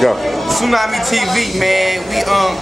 Go. Tsunami TV, man. We um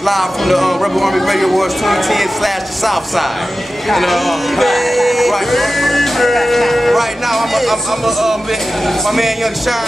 live from the um, Rebel Army Radio Awards 2010 slash the South Side. And uh, right, right now, I'm a, I'm, I'm a, um, my man Young Shon.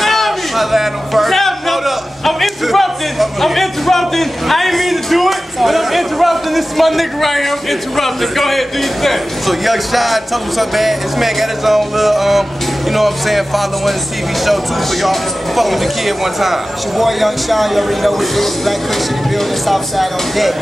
Holla at him first. Hold up. I'm interrupting. I'm interrupting. I ain't mean to do it, but I'm interrupting. This is my nigga right here. I'm interrupting. Go ahead, do your thing. So Young Shon told him something bad. This man got his own little, um, you know what I'm saying, following his TV show too. So y'all fuck with the kid one time. It's your boy Young Shon, you already know what it is. Black Christian building, Southside on deck.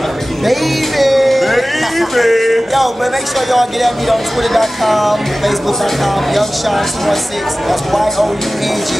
Baby! Baby! Yo, but make sure y'all get at me on Twitter.com, Facebook.com, Young Shon 216. That's Y-O-U-N-G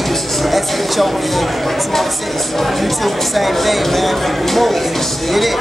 S-H-O-N 216. YouTube, the same thing, man. Move. It is.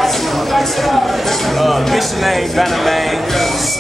Uh, mission name, Banna Mane.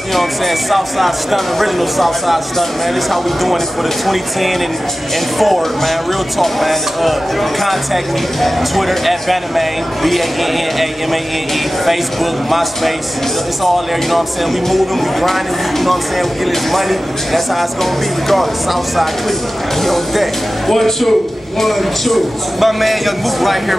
You know what I'm saying? Southside Stunner, original Southside Stunner, man. This is how we doing it for the 2010 and, and forward, man. Real talk, man. Uh, contact me, Twitter at Bannamane, B-A-N-N-A-M-A-N-E, Facebook, MySpace. It's all there, you know what I'm saying? We moving, we grinding, you know what I'm saying? We getting this money. That's how it's gonna be regardless. Southside Cleveland. You on that. One, two, one, two. My man Young Mook right here,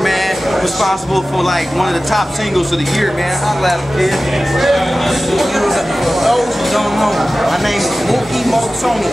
man. Responsible for like one of the top singles of the year, man. Holla at him, kid. For those who don't know, my name is Mookie Motoni,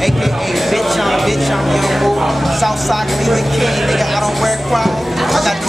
aka Bitch I'm Bitch I'm Young Mook, Southside Cleveland King, nigga. I don't wear crown. I got the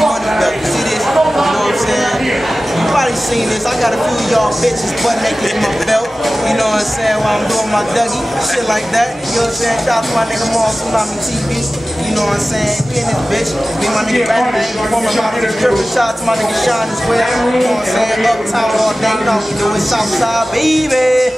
seen this. I got a few of y'all bitches butt naked in my belt. You know what I'm saying? While I'm doing my Dougie, shit like that. You know what I'm saying? Shout out to my nigga Mall Tsunami TV. You know what I'm saying? We in this bitch. Me and my nigga Batman, former Mountain Stripper. Shout out to my nigga Sean as well. You know what I'm saying? Uptown all day. You know what we do it. Southside, baby.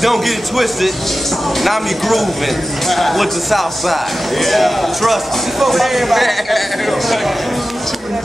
Don't get it twisted. Now me grooving with the South Side. Trust me.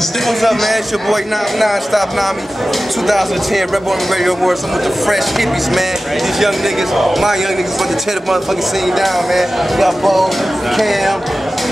Fuck. What's up, man? It's your boy non Non-Stop Nami. 2010 Rebel Army Radio Awards. I'm with the fresh hippies, man. These young niggas, my young niggas, about to tear the motherfucking scene down, man. Got Bo, Cam.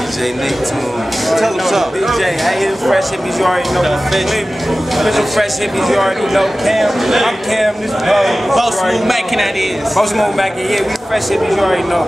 DJ Nick Tunes. Tell them something. DJ, hey, it's Fresh Hippies, you already know. Official Fresh Hippies, you already know. Cam, I'm Cam, this is Bo. Most Smooth Mackin' that is. Most Smooth Mackin', yeah, we Fresh Hippies, you already know.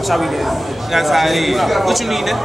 That's how we get it. That's how it is. What you need then?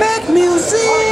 Mac music.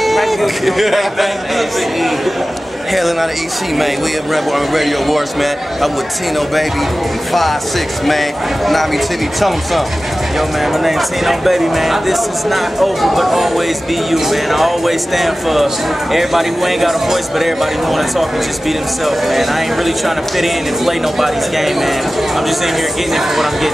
Hailing out of EC, man. We at Rebel Army Radio Awards, man. I'm with Tino, baby. and 5'6", man. Nami TV, tell them something. Yo, man, my name's Tino Baby, man. This is not over, but always be you, man. I always stand for everybody who ain't got a voice, but everybody who wanna talk and just be themselves, man. I ain't really trying to fit in and play nobody's game, man. I'm just in here getting it for what I'm getting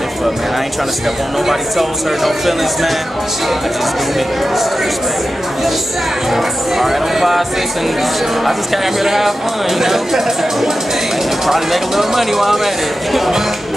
ain't trying to step on nobody's toes, hurt no feelings, man. I just do me. Alright, I'm 5'6", and I just came here to have fun, you know? And probably make a little money while I'm at it.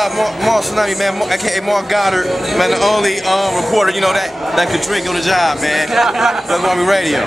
We're going live, Mark, Mall Tsunami, man, Mark, aka Mall Goddard, man, the only um, reporter, you know, that that could drink on the job, man. Rebel Army Radio.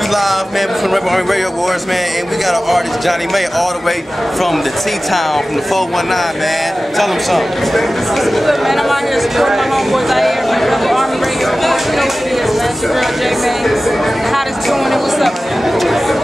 We live, man, from Rebel Army Radio Awards, man, and we got our artist, Johnny May, all the way from the T-Town, from the 419, man. Tell them something. What's good, man? I'm out here supporting my homeboys out here from the Army Radio. Awards. You know what it is, man. It's your girl, J Man. The hottest doing it. What's up, man?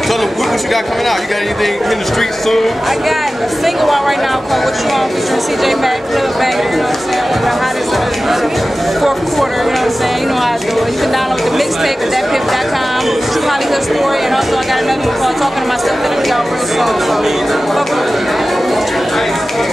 Tell them what, what you got coming out. You got anything in the streets soon? I got a single out right now called What You On featuring CJ Mack, Little Banger, you know what I'm saying? One of the hottest of the fourth quarter, you know what I'm saying? You know how I do it. You can download the mixtape at thatpip.com, Hollywood Story, and also I got another one called Talking to Myself that'll be out real soon.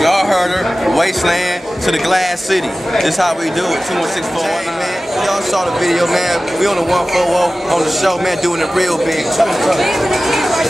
Y'all heard her. Wasteland to the Glass City. This how we do it. 216419, man. Y'all saw the video, man. We on the 140 on the show, man, doing it real big.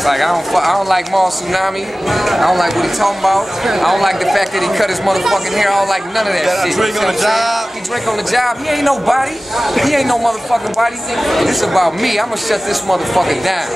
Like I don't, I don't like Mall Tsunami. I don't like what he talking about. I don't like the fact that he cut his motherfucking hair. I don't like none of that That shit. drink on the job. He drink on the job. He ain't nobody. He ain't no motherfucking body. This about me. I'ma shut this motherfucker down.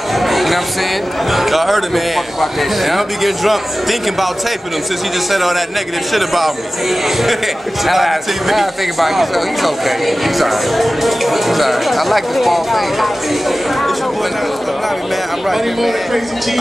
You know what I'm saying? Y'all heard it, man. About that shit. And I'll be getting drunk thinking about taping him since he just said all that negative shit about me. Now I, now I think about it, he's, he's okay. He's alright. I like the ball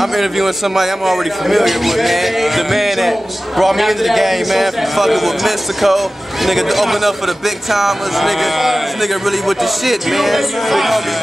I'm here, interviewing somebody I'm already familiar with, man. The man that brought me into the game, man, from fucking with Mystico. Nigga to open up for the big timers, nigga. This nigga really with the shit, man.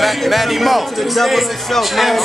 Matt, Matty Mo. Man.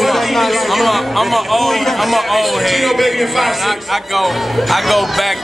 I'm a, I'm a old, I'm a old head. I, I go, I go back,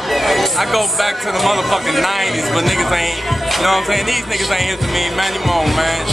I go back to the motherfucking 90s, but niggas ain't, you know what I'm saying? These niggas ain't hit to me, Manny Mo, man.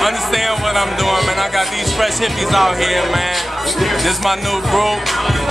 Understand what I'm doing, man. I got these fresh hippies out here, man. This is my new group.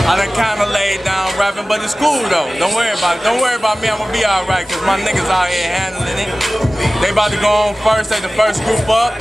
I done kinda laid down rapping, but it's cool though. Don't worry about it. Don't worry about me, I'm gonna be alright, cause my niggas out here handling it. They about to go on first, they the first group up.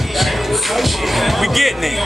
We getting it.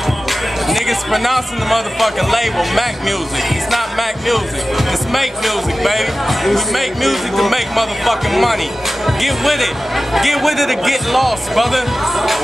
Niggas pronouncing the motherfucking label Mac Music. It's not Mac Music. It's Make Music, baby. We make music to make motherfucking money. Get with it. Get with it or get lost, brother.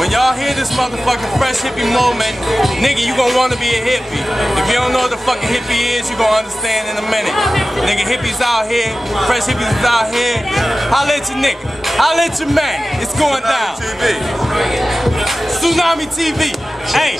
When y'all hear this motherfucking fresh hippie moment, nigga, you gonna wanna be a hippie. If you don't know what the fucking hippie is, you gonna understand in a minute. Nigga, hippies out here, fresh hippies out here. Holla at your nigga. Holla at your man. It's going down. Tsunami TV. Hey,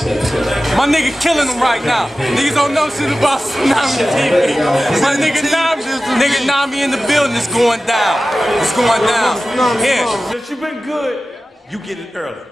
my nigga killing them right now. Niggas don't know shit about Tsunami TV. My nigga Nami, nigga Nami in the building. It's going down. It's going down. Here. Since you've been good, you get it early.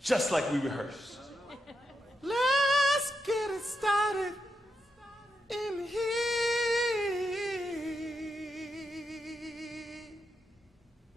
Just like we rehearsed. Let's get it started in here.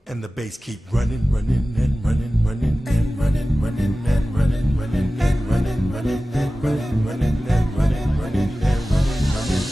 And the bass keep running, running, and running, running, and running, running, and running, running, and running, running, and running, running, and running, running, and running, running.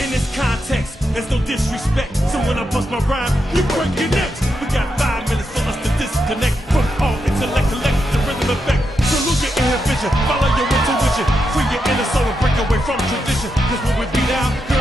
In this context, there's no disrespect. So when I bust my rhyme, you break your necks. We got five minutes for us to disconnect from all intellect, collect the rhythm effect. So lose your inhibition, follow your intuition, free your inner soul and break away from tradition. Cause when we beat out,